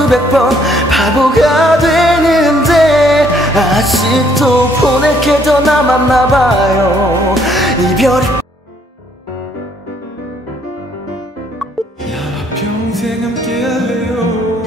수백 번 바보가 되는데 아직도 보낼 게더 남았나 봐요. 이별이 평생 함께 할래요.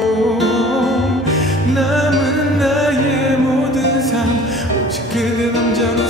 남은 나의 모든 삶 오직 그대 남자로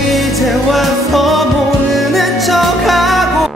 이제 와서 모르는 척하고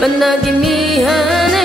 만나기 미안해.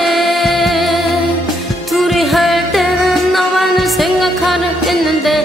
둘이 할 때는 너만을 생각하려 했는데